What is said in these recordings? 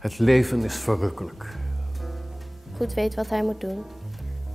Het leven is verrukkelijk. Goed weet wat hij moet doen.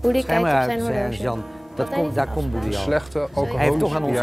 Boelie kijkt op zijn horloge. Jan. Dat komt, daar komt Boelie al. Slechte Hij heeft toch aan ons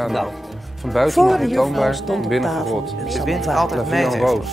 Van buiten naar toonbaar, van binnen verrot. De wind altijd mee Jan heeft Roos,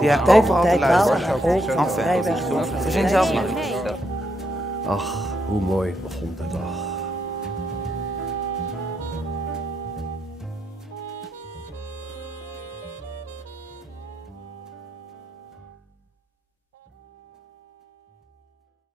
Ja, overal te Tegelijkertijd luisteren. daalde zelf maar. Ach, hoe mooi begon de dag.